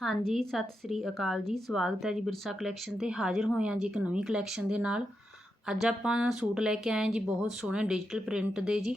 ਹਾਂਜੀ, ਸਤਿ ਸ੍ਰੀ ਅਕਾਲ ਜੀ। ਸਵਾਗਤ ਹੈ ਜੀ ਬਿਰਸਾ ਕਲੈਕਸ਼ਨ ਤੇ। ਹਾਜ਼ਰ ਹੋਏ ਹਾਂ ਜੀ ਇੱਕ ਨਵੀਂ ਕਲੈਕਸ਼ਨ ਦੇ ਨਾਲ। ਅੱਜ ਆਪਾਂ ਸੂਟ ਲੈ ਕੇ ਆਏ ਹਾਂ ਜੀ, ਬਹੁਤ ਸੋਹਣੇ ਡਿਜੀਟਲ ਪ੍ਰਿੰਟ ਦੇ ਜੀ।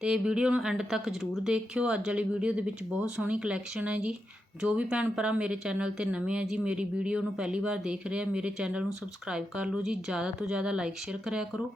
ਤੇ ਵੀਡੀਓ ਨੂੰ ਐਂਡ ਤੱਕ ਜਰੂਰ ਦੇਖਿਓ। ਅੱਜ ਵਾਲੀ ਵੀਡੀਓ ਦੇ ਵਿੱਚ ਬਹੁਤ ਸੋਹਣੀ ਕਲੈਕਸ਼ਨ ਹੈ ਜੀ। ਜੋ ਵੀ ਭੈਣ ਭਰਾ ਮੇਰੇ ਚੈਨਲ ਤੇ ਨਵੇਂ ਹੈ ਜੀ, ਮੇਰੀ ਵੀਡੀਓ ਨੂੰ ਪਹਿਲੀ ਵਾਰ ਦੇਖ ਰਹੇ ਆ, ਮੇਰੇ ਚੈਨਲ ਨੂੰ ਸਬਸਕ੍ਰਾਈਬ ਕਰ ਲਓ ਜੀ। ਜ਼ਿਆਦਾ ਤੋਂ ਜ਼ਿਆਦਾ ਲਾਈਕ ਸ਼ੇਅਰ ਕਰਿਆ ਕਰੋ।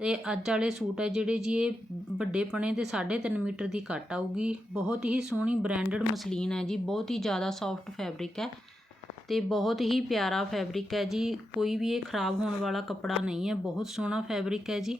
ਅਤੇ ਅੱਜ ਵਾਲੇ ਸੂਟ ਹੈ ਜਿਹੜੇ ਜੀ ਇਹ ਵੱਡੇ ਪਣੇ ਦੇ 3.5 ਮੀਟਰ ਦੀ ਕੱਟ ਆਊਗੀ। ਬਹੁਤ ਹੀ ਸੋਹਣੀ ਬ੍ਰਾਂਡਡ ਮਸਲੀਨ ਹੈ ਜੀ, ਬਹੁਤ ਹੀ ਜ਼ਿਆਦਾ ਸੋਫਟ ਫੈਬਰਿਕ ਹੈ ਅਤੇ ਬਹੁਤ ਹੀ ਪਿਆਰਾ ਫੈਬਰਿਕ ਹੈ ਜੀ। ਕੋਈ ਵੀ ਇਹ ਖਰਾਬ ਹੋਣ ਵਾਲਾ ਕੱਪੜਾ ਨਹੀਂ ਹੈ, ਬਹੁਤ ਸੋਹਣਾ ਫੈਬਰਿਕ ਹੈ ਜੀ।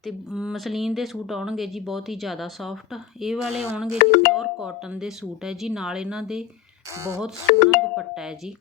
ਅਤੇ ਮਸਲੀਨ ਦੇ ਸੂਟ ਆਉਣਗੇ ਜੀ ਬਹੁਤ ਹੀ ਜ਼ਿਆਦਾ ਸੋਫਟ ਇਹ ਵਾਲੇ ਆਉਣਗੇ ਜੀ ਪਿਓਰ ਕਾਟਨ ਦੇ ਸੂਟ ਹੈ ਜੀ, ਨਾਲ ਇਹਨਾਂ ਦੇ ਬਹੁਤ ਸੋਹਣਾ ਦੁਪੱਟਾ ਹੈ ਜੀ।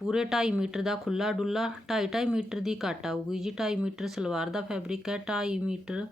ਪੂਰੇ ਢਾਈ ਮੀਟਰ ਦਾ ਖੁੱਲ੍ਹਾ ਡੁੱਲਾ ਢਾਈ ਢਾਈ ਮੀਟਰ ਦੀ ਕੱਟ ਆਊਗੀ ਜੀ। ਢਾਈ ਮੀਟਰ ਸਲਵਾਰ ਦਾ ਫੈਬਰਿਕ ਹੈ, ਢਾਈ ਮੀਟਰ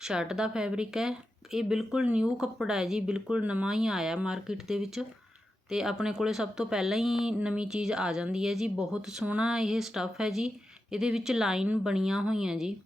ਸ਼ਰਟ ਦਾ ਫੈਬਰਿਕ ਹੈ। ਇਹ ਬਿਲਕੁਲ ਨਿਊ ਕੱਪੜਾ ਹੈ ਜੀ, ਬਿਲਕੁਲ ਨਵਾਂ ਹੀ ਆਇਆ ਮਾਰਕੀਟ ਦੇ ਵਿੱਚ ਅਤੇ ਆਪਣੇ ਕੋਲੇ ਸਭ ਤੋਂ ਪਹਿਲਾਂ ਹੀ ਨਵੀਂ ਚੀਜ਼ ਆ ਜਾਂਦੀ ਹੈ ਜੀ। ਬਹੁਤ ਸੋਹਣਾ ਇਹ ਸਟੱਫ ਹੈ ਜੀ। ਇਹਦੇ ਵਿੱਚ ਲਾਈਨ ਬਣੀਆਂ ਹੋਈਆਂ ਜੀ।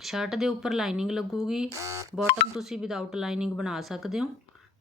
ਸ਼ਰਟ ਦੇ ਉੱਪਰ ਲਾਈਨਿੰਗ ਲੱਗੂਗੀ। ਬਾਟਮ ਤੁਸੀਂ ਵਿਦਆਊਟ ਲਾਈਨਿੰਗ ਬਣਾ ਸਕਦੇ ਹੋ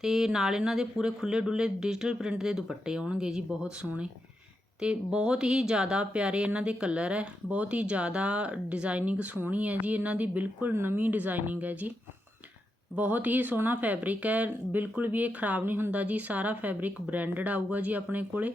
ਤੇ ਨਾਲ ਇਹਨਾਂ ਦੇ ਪੂਰੇ ਖੁੱਲੇ ਡੁੱਲੇ ਡਿਜੀਟਲ ਪ੍ਰਿੰਟ ਦੇ ਦੁਪੱਟੇ ਆਉਣਗੇ ਜੀ, ਬਹੁਤ ਸੋਹਣੇ। ਅਤੇ ਬਹੁਤ ਹੀ ਜ਼ਿਆਦਾ ਪਿਆਰੇ ਇਹਨਾਂ ਦੇ ਕਲਰ ਹੈ, ਬਹੁਤ ਹੀ ਜ਼ਿਆਦਾ ਡਿਜ਼ਾਇਨਿੰਗ ਸੋਹਣੀ ਹੈ ਜੀ, ਇਹਨਾਂ ਦੀ ਬਿਲਕੁਲ ਨਵੀਂ ਡਿਜ਼ਾਇਨਿੰਗ ਹੈ ਜੀ। ਬਹੁਤ ਹੀ ਸੋਹਣਾ ਫੈਬਰਿਕ ਹੈ, ਬਿਲਕੁਲ ਵੀ ਇਹ ਖਰਾਬ ਨਹੀਂ ਹੁੰਦਾ ਜੀ, ਸਾਰਾ ਫੈਬਰਿਕ ਬ੍ਰਾਂਡਡ ਆਊਗਾ ਜੀ ਆਪਣੇ ਕੋਲੇ।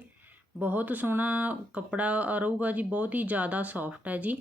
ਬਹੁਤ ਸੋਹਣਾ ਕੱਪੜਾ ਰਹੂਗਾ ਜੀ, ਬਹੁਤ ਹੀ ਜ਼ਿਆਦਾ ਸੌਫਟ ਹੈ ਜੀ।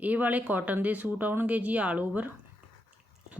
ਇਹ ਵਾਲੇ ਕਾਟਨ ਦੇ ਸੂਟ ਆਉਣਗੇ ਜੀ ਆਲ ਓਵਰ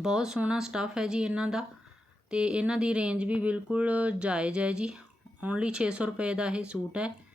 ਬਹੁਤ ਸੋਹਣਾ ਸਟੱਫ ਹੈ ਜੀ ਇਹਨਾਂ ਦਾ ਤੇ ਇਹਨਾਂ ਦੀ ਰੇਂਜ ਵੀ ਬਿਲਕੁਲ ਜਾਇਜ਼ ਹੈ ਜੀ। ਓਨਲੀ 600 ਰੁਪਏ ਦਾ ਇਹ ਸੂਟ ਹੈ।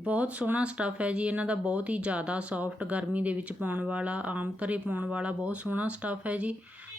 ਬਹੁਤ ਸੋਹਣਾ ਸਟੱਫ ਹੈ ਜੀ, ਇਹਨਾਂ ਦਾ ਬਹੁਤ ਹੀ ਜ਼ਿਆਦਾ ਸੋਫਟ ਗਰਮੀ ਦੇ ਵਿੱਚ ਪਾਉਣ ਵਾਲਾ, ਆਮ ਘਰੇ ਪਾਉਣ ਵਾਲਾ ਬਹੁਤ ਸੋਹਣਾ ਸਟੱਫ ਹੈ ਜੀ।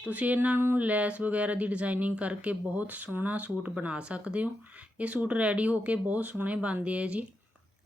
ਤੁਸੀਂ ਇਹਨਾਂ ਨੂੰ ਲੈਸ ਵਗੈਰਾ ਦੀ ਡਿਜ਼ਾਈਨਿੰਗ ਕਰਕੇ ਬਹੁਤ ਸੋਹਣਾ ਸੂਟ ਬਣਾ ਸਕਦੇ ਹੋ। ਇਹ ਸੂਟ ਰੈਡੀ ਹੋ ਕੇ ਬਹੁਤ ਸੋਹਣੇ ਬਣਦੇ ਆ ਜੀ।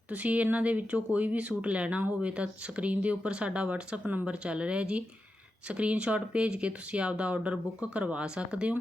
ਤੁਸੀਂ ਇਹਨਾਂ ਦੇ ਵਿੱਚੋਂ ਕੋਈ ਵੀ ਸੂਟ ਲੈਣਾ ਹੋਵੇ ਤਾਂ ਸਕਰੀਨ ਦੇ ਉੱਪਰ ਸਾਡਾ WhatsApp ਨੰਬਰ ਚੱਲ ਰਿਹਾ ਜੀ। ਸਕਰੀਨਸ਼ਾਟ ਭੇਜ ਕੇ ਤੁਸੀਂ ਆਪਦਾ ਆਰਡਰ ਬੁੱਕ ਕਰਵਾ ਸਕਦੇ ਹੋ।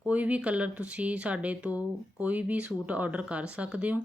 ਕੋਈ ਵੀ ਕਲਰ ਤੁਸੀਂ ਸਾਡੇ ਤੋਂ ਕੋਈ ਵੀ ਸੂਟ ਆਰਡਰ ਕਰ ਸਕਦੇ ਹੋ।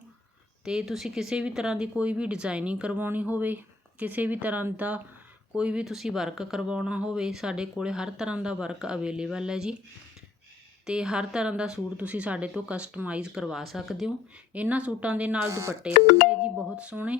ਅਤੇ ਤੁਸੀਂ ਕਿਸੇ ਵੀ ਤਰ੍ਹਾਂ ਦੀ ਕੋਈ ਵੀ ਡਿਜ਼ਾਇਨਿੰਗ ਕਰਵਾਉਣੀ ਹੋਵੇ, ਕਿਸੇ ਵੀ ਤਰ੍ਹਾਂ ਦਾ ਕੋਈ ਵੀ ਤੁਸੀਂ ਵਰਕ ਕਰਵਾਉਣਾ ਹੋਵੇ, ਸਾਡੇ ਕੋਲ ਹਰ ਤਰ੍ਹਾਂ ਦਾ ਵਰਕ ਅਵੇਲੇਬਲ ਹੈ ਜੀ। ਅਤੇ ਹਰ ਤਰ੍ਹਾਂ ਦਾ ਸੂਟ ਤੁਸੀਂ ਸਾਡੇ ਤੋਂ ਕਸਟਮਾਈਜ਼ ਕਰਵਾ ਸਕਦੇ ਹੋ। ਇਹਨਾਂ ਸੂਟਾਂ ਦੇ ਨਾਲ ਦੁਪੱਟੇ ਹੋਣਗੇ ਜੀ ਬਹੁਤ ਸੋਹਣੇ।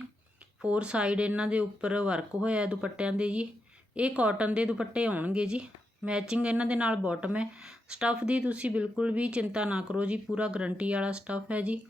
ਫੋਰ ਸਾਈਡ ਇਹਨਾਂ ਦੇ ਉੱਪਰ ਵਰਕ ਹੋਇਆ ਦੁਪੱਟਿਆਂ ਦੇ ਜੀ। ਇਹ ਕਾਟਨ ਦੇ ਦੁਪੱਟੇ ਆਉਣਗੇ ਜੀ। ਮੈਚਿੰਗ ਇਹਨਾਂ ਦੇ ਨਾਲ ਬਾਟਮ ਹੈ। ਸਟੱਫ ਦੀ ਤੁਸੀਂ ਬਿਲਕੁਲ ਵੀ ਚਿੰਤਾ ਨਾ ਕਰੋ ਜੀ, ਪੂਰਾ ਗਰੰਟੀ ਵਾਲਾ ਸਟੱਫ ਹੈ ਜੀ।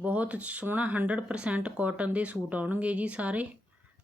ਬਹੁਤ ਸੋਹਣਾ ਹੰਡਰਡ ਪਰਸੈਂਟ ਕੋਟਨ ਦੇ ਸੂਟ ਆਉਣਗੇ ਜੀ ਸਾਰੇ।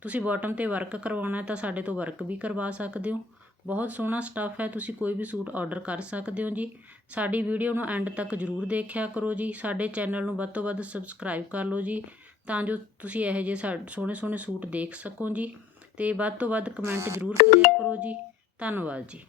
ਤੁਸੀਂ ਬੋਟਮ ਤੇ ਵਰਕ ਕਰਵਾਉਣਾ ਤਾਂ ਸਾਡੇ ਤੋਂ ਵਰਕ ਵੀ ਕਰਵਾ ਸਕਦੇ ਹੋ। ਬਹੁਤ ਸੋਹਣਾ ਸਟੱਫ ਹੈ, ਤੁਸੀਂ ਕੋਈ ਵੀ ਸੂਟ ਆਰਡਰ ਕਰ ਸਕਦੇ ਹੋ ਜੀ। ਸਾਡੀ ਵੀਡੀਓ ਨੂੰ ਐਂਡ ਤੱਕ ਜ਼ਰੂਰ ਦੇਖਿਆ ਕਰੋ ਜੀ। ਸਾਡੇ ਚੈਨਲ ਨੂੰ ਵੱਧ ਤੋਂ ਵੱਧ ਸਬਸਕ੍ਰਾਈਬ ਕਰ ਲਓ ਜੀ, ਤਾਂ ਜੋ ਤੁਸੀਂ ਇਹੋ ਜਿਹੇ ਸੋਹਣੇ ਸੋਹਣੇ ਸੂਟ ਦੇਖ ਸਕੋ ਜੀ। ਅਤੇ ਵੱਧ ਤੋਂ ਵੱਧ ਕਮੈਂਟ ਜ਼ਰੂਰ ਕਰਿਆ ਕਰੋ ਜੀ। ਧੰਨਵਾਦ ਜੀ।